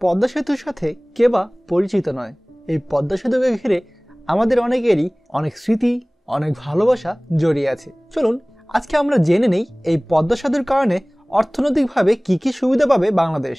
পদ্মা সেতুর সাথে কে বা পরিচিত নয়। এই পদ্মা সেতুকে ঘিরে আমাদের অনেকেরই অনেক স্মৃতি, অনেক ভালোবাসা জড়িয়ে আছে। চলুন, আজকে আমরা জেনে নেই এই পদ্মা সেতুর কারণে অর্থনৈতিকভাবে কী কী সুবিধা পাবে বাংলাদেশ।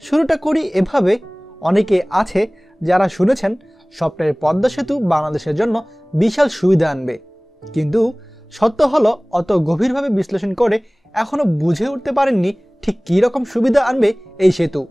শুরুটা করি এভাবে, অনেকে আছে যারা শুনেছেন স্বপ্নের পদ্মা সেতু বাংলাদেশের জন্য বিশাল সুবিধা আনবে। কিন্তু সত্য হলো, অত গভীরভাবে বিশ্লেষণ করে এখনও বুঝে উঠতে পারেননি ঠিক কী রকম সুবিধা আনবে এই সেতু।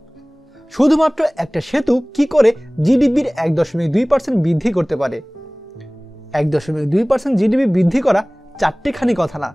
শুধুমাত্র একটা সেতু কি করে জিডিপির এক দশমিক দুই পার্সেন্ট বৃদ্ধি করতে পারে? এক দশমিক দুই পার্সেন্ট জিডিপি বৃদ্ধি করা চারটেখানি কথা না।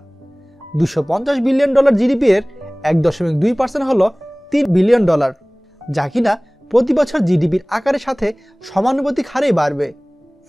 দুশো পঞ্চাশ বিলিয়ন ডলার জিডিপি এর এক দশমিক দুই পার্সেন্ট হলো তিন বিলিয়ন ডলার, যা কিনা প্রতি বছর জিডিপির আকারের সাথে সমানুপাতিক হারেই বাড়বে।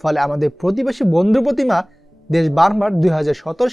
ফলে আমাদের প্রতিবেশী বন্ধু প্রতিমা দেশ বারবার দুই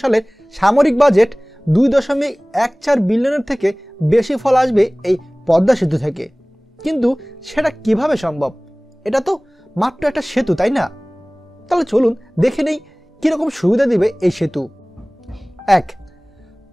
সালের সামরিক বাজেট দুই দশমিক এক চার বিলিয়নের থেকে বেশি ফল আসবে এই পদ্মা সেতু থেকে। কিন্তু সেটা কীভাবে সম্ভব? এটা তো মাত্র একটা সেতু, তাই না? তাহলে চলুন দেখে নেই কীরকম সুবিধা দিবে এই সেতু। এক,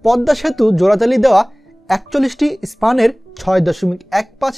পদ্মা সেতু জোড়াতালি দেওয়া একচল্লিশটি স্পানের ছয় দশমিক এক পাঁচ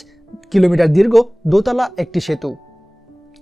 কিলোমিটার দীর্ঘ দোতলা একটি সেতু।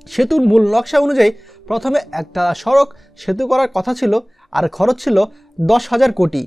সেতুর মূল নকশা অনুযায়ী প্রথমে একটা সড়ক সেতু করার কথা ছিল, আর খরচ ছিল দশ হাজার কোটি।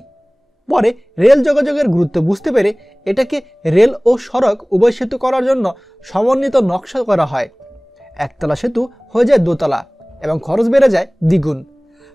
পরে রেল যোগাযোগের গুরুত্ব বুঝতে পেরে এটাকে রেল ও সড়ক উভয় সেতু করার জন্য সমন্বিত নকশা করা হয়। একতলা সেতু হয়ে যায় দোতলা এবং খরচ বেড়ে যায় দ্বিগুণ।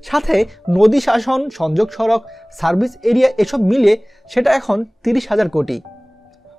সাথে নদী শাসন, সংযোগ সড়ক, সার্ভিস এরিয়া এসব মিলিয়ে সেটা এখন তিরিশ হাজার কোটি।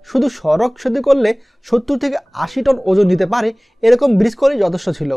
শুধু সড়ক সেতু করলে সত্তর থেকে আশি টন ওজন নিতে পারে এরকম ব্রিজ করেই যথেষ্ট ছিল।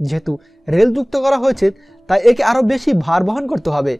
যেহেতু রেল যুক্ত করা হয়েছে, তাই একে আরও বেশি ভার বহন করতে হবে।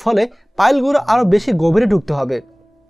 ফলে পাইলগুলো আরও বেশি গভীরে ঢুকতে হবে।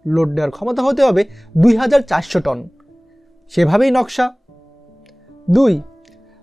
লোড নেওয়ার ক্ষমতা হতে হবে দুই হাজার চারশো টন। সেভাবেই নকশা। দুই,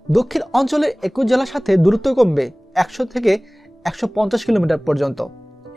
দক্ষিণ অঞ্চলের একুশ জেলার সাথে দূরত্ব কমবে একশো থেকে একশো পঞ্চাশ কিলোমিটার পর্যন্ত।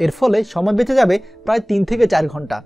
এর ফলে সময় বেঁচে যাবে প্রায় তিন থেকে চার ঘণ্টা।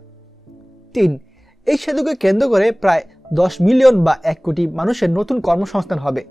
তিন, এই সেতুকে কেন্দ্র করে প্রায় দশ মিলিয়ন বা এক কোটি মানুষের নতুন কর্মসংস্থান হবে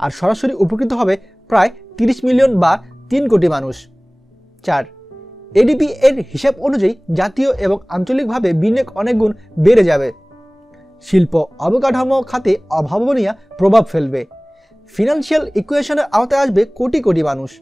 আর সরাসরি উপকৃত হবে প্রায় তিরিশ মিলিয়ন বা তিন কোটি মানুষ। চার এডিপি এর হিসাব অনুযায়ী জাতীয় এবং আঞ্চলিকভাবে বিনিয়োগ অনেক গুণ বেড়ে যাবে। শিল্প অবকাঠামো খাতে অভাবনীয় প্রভাব ফেলবে। ফিনান্সিয়াল ইকুয়েশনের আওতায় আসবে কোটি কোটি মানুষ।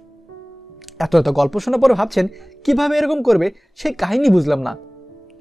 এত এত গল্প শোনার পরে ভাবছেন, কীভাবে এরকম করবে সেই কাহিনী বুঝলাম না।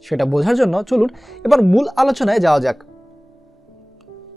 সেটা বোঝার জন্য চলুন এবার মূল আলোচনায় যাওয়া যাক।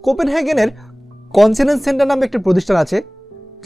কোপেনহেগেনের কনসেনেন্স সেন্টার নামে একটি প্রতিষ্ঠান আছে।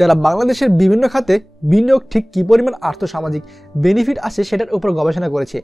যারা বাংলাদেশের বিভিন্ন খাতে বিনিয়োগ ঠিক কী পরিমাণ আর্থসামাজিক বেনিফিট আছে সেটার উপর গবেষণা করেছে।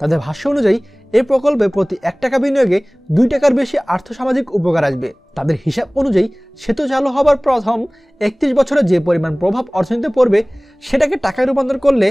তাদের ভাষ্য অনুযায়ী এই প্রকল্পে প্রতি এক টাকা বিনিয়োগে দুই টাকার বেশি আর্থসামাজিক উপকার আসবে। তাদের হিসাব অনুযায়ী, সেতু চালু হবার প্রথম একত্রিশ বছরে যে পরিমাণ প্রভাব অর্থনীতিতে পড়বে, সেটাকে টাকায় রূপান্তর করলে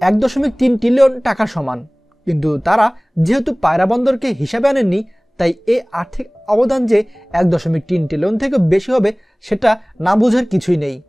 এক দশমিক তিন ট্রিলিয়ন টাকার সমান। কিন্তু তারা যেহেতু পায়রা বন্দরকে হিসাবে আনেননি, তাই এ আর্থিক অবদান যে এক দশমিক তিন ট্রিলিয়ন থেকে বেশি হবে সেটা না বোঝার কিছুই নেই।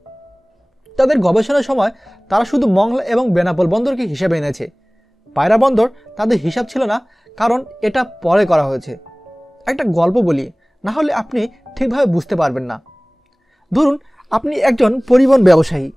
তাদের গবেষণার সময় তারা শুধু মংলা এবং বেনাপোল বন্দরকে হিসাবে এনেছে। পায়রা বন্দর তাদের হিসাব ছিল না, কারণ এটা পরে করা হয়েছে। একটা গল্প বলি, না হলে আপনি ঠিকভাবে বুঝতে পারবেন না। ধরুন, আপনি একজন পরিবহন ব্যবসায়ী,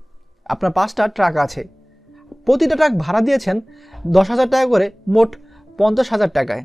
আপনার পাঁচটা ট্রাক আছে। প্রতিটা ট্রাক ভাড়া দিয়েছেন দশ হাজার টাকা করে, মোট পঞ্চাশ হাজার টাকায়।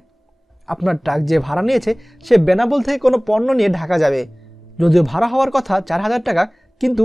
আপনার ট্রাক যে ভাড়া নিয়েছে, সে বেনাবল থেকে কোনো পণ্য নিয়ে ঢাকা যাবে। যদিও ভাড়া হওয়ার কথা চার হাজার টাকা, কিন্তু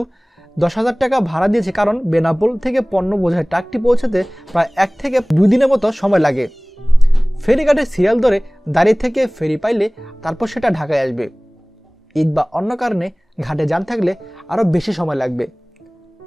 দশ হাজার টাকা ভাড়া দিয়েছে কারণ বেনাপোল থেকে পণ্য বোঝায় ট্রাকটি পৌঁছাতে প্রায় এক থেকে দুই দিনের মতো সময় লাগে। ফেরিঘাটে সিরিয়াল ধরে দাঁড়িয়ে থেকে ফেরি পাইলে তারপর সেটা ঢাকায় আসবে। ঈদ বা অন্য কারণে ঘাটে যান থাকলে আরও বেশি সময় লাগবে।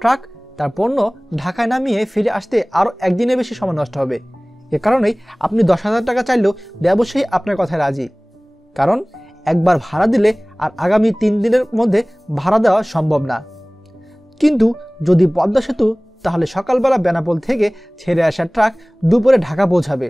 ট্রাক, তার পণ্য ঢাকায় নামিয়ে ফিরে আসতে আরও একদিনের বেশি সময় নষ্ট হবে। এ কারণেই আপনি দশ হাজার টাকা চাইলেও ব্যবসায়ী আপনার কথায় রাজি। কারণ একবার ভাড়া দিলে আর আগামী তিন দিনের মধ্যে ভাড়া দেওয়া সম্ভব না। কিন্তু যদি পদ্মা সেতু, তাহলে সকালবেলা বেনাপোল থেকে ছেড়ে আসা ট্রাক দুপুরে ঢাকা পৌঁছাবে।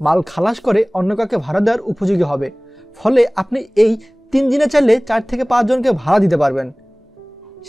মাল খালাস করে অন্য কাউকে ভাড়া দেওয়ার উপযোগী হবে। ফলে আপনি এই তিন দিনে চাইলে চার থেকে পাঁচজনকে ভাড়া দিতে পারবেন।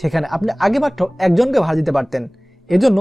সেখানে আপনি আগে মাত্র একজনকে ভাড়া দিতে পারতেন। এজন্য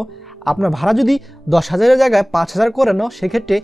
আপনার ভাড়া যদি দশ হাজারের জায়গায় পাঁচ হাজার করে নাও, সেক্ষেত্রে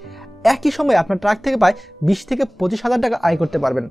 একই সময় আপনার ট্রাক থেকে পায় বিশ থেকে পঁচিশ হাজার টাকা আয় করতে পারবেন।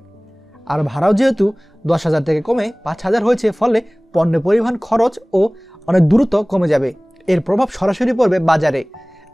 আর ভাড়াও যেহেতু দশ হাজার থেকে কমে পাঁচ হাজার হয়েছে, ফলে পণ্য পরিবহন খরচ ও অনেক দ্রুত কমে যাবে। এর প্রভাব সরাসরি পড়বে বাজারে।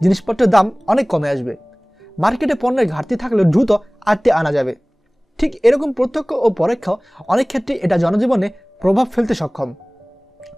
জিনিসপত্রের দাম অনেক কমে আসবে। মার্কেটে পণ্যের ঘাটতি থাকলেও দ্রুত আটতে আনা যাবে। ঠিক এরকম প্রত্যক্ষ ও পরোক্ষ অনেক ক্ষেত্রে এটা জনজীবনে প্রভাব ফেলতে সক্ষম।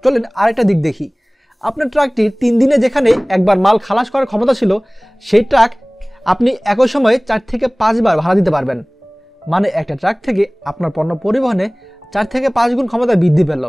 চলেন আরেকটা দিক দেখি। আপনার ট্রাকটি তিন দিনে যেখানে একবার মাল খালাস করার ক্ষমতা ছিল, সেই ট্রাক আপনি একই সময়ে চার থেকে পাঁচবার ভাড়া দিতে পারবেন। মানে একটা ট্রাক থেকে আপনার পণ্য পরিবহনে চার থেকে পাঁচ গুণ ক্ষমতা বৃদ্ধি পেল।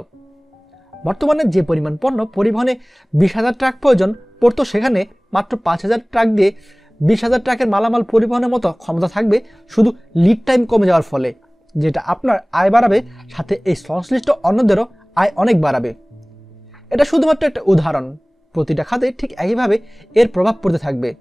বর্তমানে যে পরিমাণ পণ্য পরিবহনে বিশ হাজার ট্রাক প্রয়োজন, পড়তো সেখানে মাত্র পাঁচ হাজার ট্রাক দিয়ে বিশ হাজার ট্রাকের মালামাল পরিবহনের মতো ক্ষমতা থাকবে শুধু লিড টাইম কমে যাওয়ার ফলে, যেটা আপনার আয় বাড়াবে, সাথে এই সংশ্লিষ্ট অন্যদেরও আয় অনেক বাড়াবে। এটা শুধুমাত্র একটা উদাহরণ। প্রতিটা খাতে ঠিক একইভাবে এর প্রভাব পড়তে থাকবে।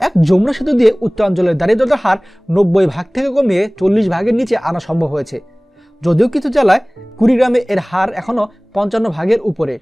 এক যমুনা সেতু দিয়ে উত্তরাঞ্চলের দারিদ্রতার হার নব্বই ভাগ থেকে কমিয়ে চল্লিশ ভাগের নিচে আনা সম্ভব হয়েছে। যদিও কিছু জেলায় কুড়িগ্রামে এর হার এখনও পঞ্চান্ন ভাগের উপরে।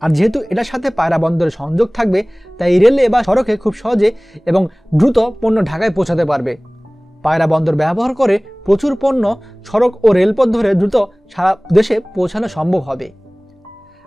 আর যেহেতু এটার সাথে পায়রা বন্দরের সংযোগ থাকবে, তাই রেলে বা সড়কে খুব সহজে এবং দ্রুত পণ্য ঢাকায় পৌঁছাতে পারবে। পায়রা বন্দর ব্যবহার করে প্রচুর পণ্য সড়ক ও রেলপথ ধরে দ্রুত সারা দেশে পৌঁছানো সম্ভব হবে।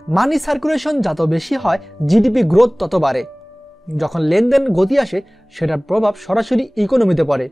মানি সার্কুলেশন যত বেশি হয়, জিডিপি গ্রোথ তত বাড়ে। যখন লেনদেন গতি আসে, সেটার প্রভাব সরাসরি ইকোনমিতে পড়ে।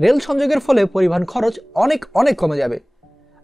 রেল সংযোগের ফলে পরিবহন খরচ অনেক অনেক কমে যাবে।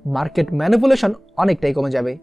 মার্কেট ম্যানিপুলেশন অনেকটাই কমে যাবে।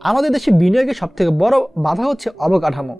আমাদের দেশে বিনিয়োগের সবথেকে বড় বাধা হচ্ছে অবকাঠামো।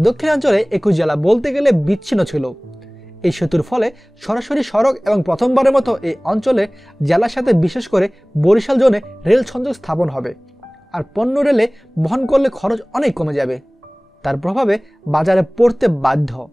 দক্ষিণাঞ্চলে একুশ জেলা বলতে গেলে বিচ্ছিন্ন ছিল। এই সেতুর ফলে সরাসরি সড়ক এবং প্রথমবারের মতো এই অঞ্চলে জেলার সাথে বিশেষ করে বরিশাল জোনে রেল সংযোগ স্থাপন হবে। আর পণ্য রেলে বহন করলে খরচ অনেক কমে যাবে। তার প্রভাবে বাজারে পড়তে বাধ্য।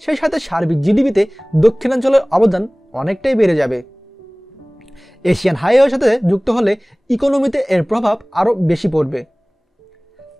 সেই সাথে সার্বিক জিডিপিতে দক্ষিণাঞ্চলের অবদান অনেকটাই বেড়ে যাবে। এশিয়ান হাইওয়ের সাথে যুক্ত হলে ইকোনমিতে এর প্রভাব আরও বেশি পড়বে।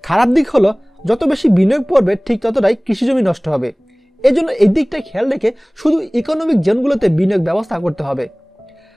খারাপ দিক হলো, যত বেশি বিনিয়োগ পড়বে, ঠিক ততটাই কৃষিজমি নষ্ট হবে। এজন্য এই দিকটা খেয়াল রেখে শুধু ইকোনমিক জোনগুলোতে বিনিয়োগ ব্যবস্থা করতে হবে।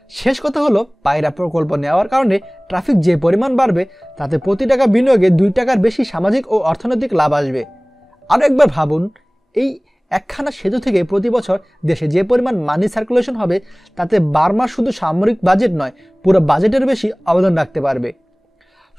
শেষ কথা হলো পায়রা প্রকল্প নেওয়ার কারণে ট্রাফিক যে পরিমাণ বাড়বে, তাতে প্রতি টাকা বিনিয়োগে দুই টাকার বেশি সামাজিক ও অর্থনৈতিক লাভ আসবে। আরও একবার ভাবুন, এই একখানা সেতু থেকে প্রতি বছর দেশে যে পরিমাণ মানি সার্কুলেশন হবে, তাতে বার্মার শুধু সামরিক বাজেট নয়, পুরো বাজেটের বেশি অবদান রাখতে পারবে।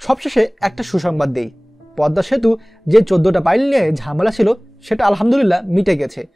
সবশেষে একটা সুসংবাদ দেই। পদ্মা সেতু যে চোদ্দোটা পাইল নিয়ে ঝামেলা ছিল, সেটা আলহামদুলিল্লাহ মিটে গেছে।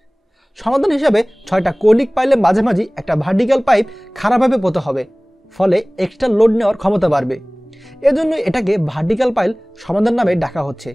সমাধান হিসাবে ছয়টা কৌলিক পাইলে মাঝামাঝি একটা ভার্টিক্যাল পাইপ খারাপভাবে পোতে হবে, ফলে এক্সট্রা লোড নেওয়ার ক্ষমতা বাড়বে। এজন্য এটাকে ভার্টিক্যাল পাইল সমাধান নামে ডাকা হচ্ছে।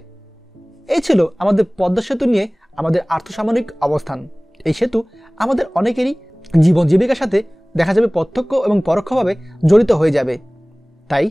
এই ছিল আমাদের পদ্মা সেতু নিয়ে আমাদের আর্থসামরিক অবস্থান। এই সেতু আমাদের অনেকেরই জীবন জীবিকার সাথে দেখা যাবে প্রত্যক্ষ এবং পরোক্ষভাবে জড়িত হয়ে যাবে। তাই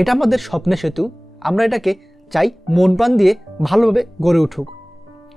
এটা আমাদের স্বপ্নের সেতু, আমরা এটাকে চাই মন প্রাণ দিয়ে ভালোভাবে গড়ে উঠুক।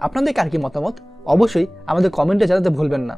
আপনাদের কার কি মতামত? অবশ্যই আমাদের কমেন্টে জানাতে ভুলবেন না।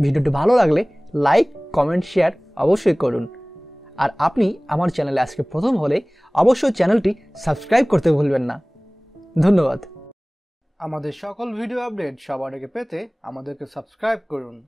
ভিডিওটি ভালো লাগলে লাইক কমেন্ট শেয়ার অবশ্যই করুন। আর আপনি আমার চ্যানেলে আজকে প্রথম হলে অবশ্যই চ্যানেলটি সাবস্ক্রাইব করতে ভুলবেন না। ধন্যবাদ। আমাদের সকল ভিডিও আপডেট সবার আগে পেতে আমাদেরকে সাবস্ক্রাইব করুন।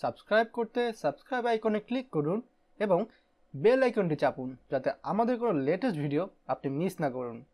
সাবস্ক্রাইব করতে সাবস্ক্রাইব আইকনে ক্লিক করুন এবং বেল আইকনটি চাপুন যাতে আমাদের কোনো লেটেস্ট ভিডিও আপনি মিস না করুন।